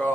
ก็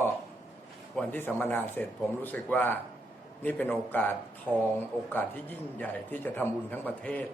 วันที่สัมมนาเสร็จผมรู้สึกว่านี่เป็นโอกาสทองโอกาสที่ยิ่งใหญ่ที่จะทำบุญทั้งประเทศ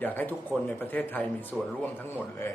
อยากให้ทุกคนในประเทศไทยมีส่วนร่วมทั้งหมดเลย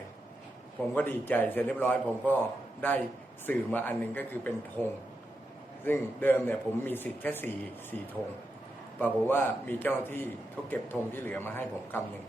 ผมก็ดีใจเสร็จเรียบร้อย ผมก็ได้สื่อมาอันหนึ่งก็คือเป็นธงซึ่งเดิมเนี่ยผมมีสิทธิ์แค่สี่สี่ธงปรากฏว่ามีเจ้าหน้าที่เขาเก็บธงที่เหลือมาให้ผมกำหนึ่ง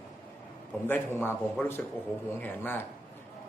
ผมได้ธงมาผมก็รู้สึกโอ้โหหวงแหนมาก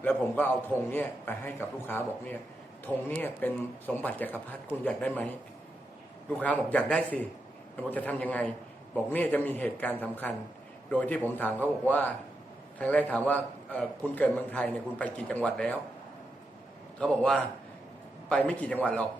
แล้วผมก็เอาธงเนี่ยไปให้กับลูกค้าบอกเนี่ย ธงเนี่ยเป็นสมบัติจักรพรรดิคุณอยากได้ไหมลูกค้าบอกอยากได้สิแล้วผมจะทำยังไง บอกเนี่ยจะมีเหตุการณ์สำคัญ โดยที่ผมถามเขาบอกว่าครั้งแรกถามว่าคุณเกิดเมืองไทยเนี่ยคุณไปกี่จังหวัดแล้วเขาบอกว่าไปไม่กี่จังหวัดหรอก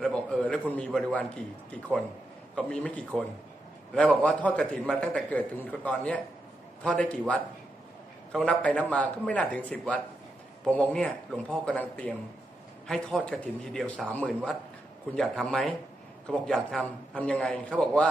แล้วบอกเออแล้วคุณมีบริวารกี่กี่คน ก็มีไม่กี่คน แล้วบอกว่าทอดกระถินมาตั้งแต่เกิดถึงตอนเนี้ยทอดได้กี่วัดเขานับไปนับมาก็ไม่น่าถึงสิบวัด ผมบอกเนี่ยหลวงพ่อกำลังเตรียม ให้ทอดกระถินทีเดียวสามหมื่นวัด คุณอยากทำไหมเขาบอกอยากทำทำยังไงเขาบอกว่า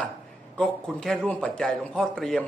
ก็คุณแค่ร่วมปัจจัยหลวงพ่อเตรียม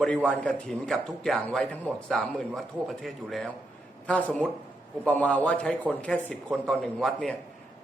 บริวารกระถินกับทุกอย่างไว้ทั้งหมดสามหมื่นวัดทั่วประเทศอยู่แล้ว ถ้าสมมติอุปมาว่าใช้คนแค่สิบคนต่อหนึ่งวัดเนี่ย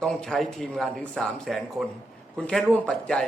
ต้องใช้ทีมงานถึงสามแสนคน คุณแค่ร่วมปัจจัย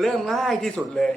เริ่มง่ายที่สุดเลย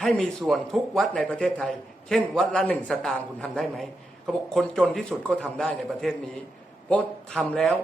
ให้มีส่วนทุกวัดในประเทศไทย เช่น วัดละหนึ่งสตางค์คุณทำได้ไหมเขาบอกคนจนที่สุดก็ทำได้ในประเทศนี้ เพราะทำแล้ว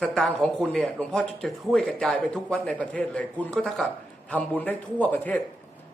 สตางค์ของคุณเนี่ยหลวงพ่อจะช่วยกระจายไปทุกวัดในประเทศเลย คุณก็เท่ากับทำบุญได้ทั่วประเทศ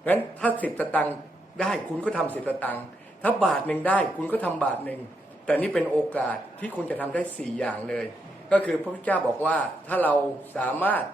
งั้นถ้าสิบสตางค์ได้คุณก็ทำสิบสตางค์ถ้าบาทหนึ่งได้คุณก็ทำบาทหนึ่งแต่นี่เป็นโอกาสที่คุณจะทำได้สี่อย่างเลย ก็คือพระพุทธเจ้าบอกว่าถ้าเราสามารถ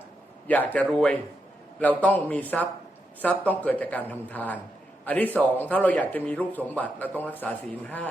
อยากจะรวย เราต้องมีทรัพย์ทรัพย์ต้องเกิดจากการทำทาน อันที่สองถ้าเราอยากจะมีรูปสมบัติเราต้องรักษาศีลห้า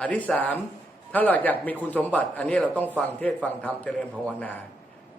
อันที่สาม ถ้าเราอยากมีคุณสมบัติ อันนี้เราต้องฟังเทศฟังธรรมเจริญภาวนา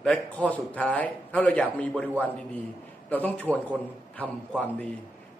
และข้อสุดท้าย ถ้าเราอยากมีบริวารดีๆ เราต้องชวนคนทำความดี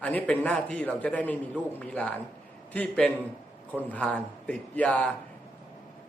อันนี้เป็นหน้าที่เราจะได้ไม่มีลูกมีหลาน ที่เป็นคนพาลติดยา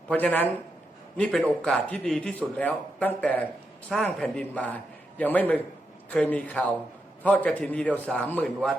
เพราะฉะนั้นนี่เป็นโอกาสที่ดีที่สุดแล้ว ตั้งแต่สร้างแผ่นดินมา ยังไม่เคยมีข่าวทอดกระถินทีเดียวสามหมื่นวัด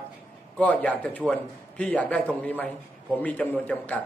ก็อยากจะชวนพี่อยากได้ตรงนี้ไหม ผมมีจำนวนจำกัด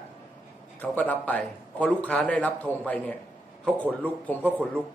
เขาก็รับไป พอลูกค้าได้รับธงไปเนี่ยเขาขนลุก ผมก็ขนลุก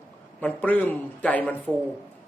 มันปลื้มใจมันฟู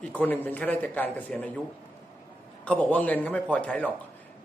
อีกคนหนึ่งเป็นข้าราชการเกษียณอายุเขาบอกว่าเงินเขาไม่พอใช้หรอก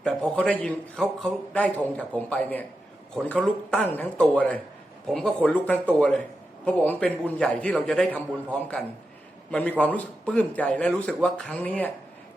แต่พอเขาได้ยินเขาเขาได้ธงจากผมไปเนี่ย ขนเขาลุกตั้งทั้งตัวเลย ผมก็ขนลุกทั้งตัวเลยเพราะบอกมันเป็นบุญใหญ่ที่เราจะได้ทำบุญพร้อมกัน มันมีความรู้สึกปลื้มใจและรู้สึกว่าครั้งนี้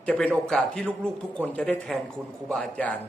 จะเป็นโอกาสที่ลูกๆ ทุกคนจะได้แทนคุณครูบาอาจารย์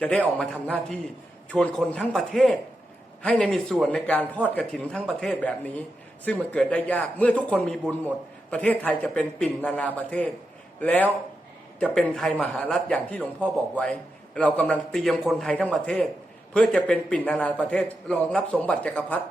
จะได้ออกมาทำหน้าที่ชวนคนทั้งประเทศ ให้ในมีส่วนในการทอดกระถินทั้งประเทศแบบนี้ ซึ่งมันเกิดได้ยากเมื่อทุกคนมีบุญหมด ประเทศไทยจะเป็นปิ่นนานาประเทศ แล้วจะเป็นไทยมหารัฐอย่างที่หลวงพ่อบอกไว้ เรากำลังเตรียมคนไทยทั้งประเทศ เพื่อจะเป็นปิ่นนานาประเทศรองรับสมบัติจักรพรรดิ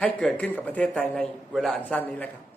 ให้เกิดขึ้นกับประเทศไทยในเวลาอันสั้นนี้แหละครับ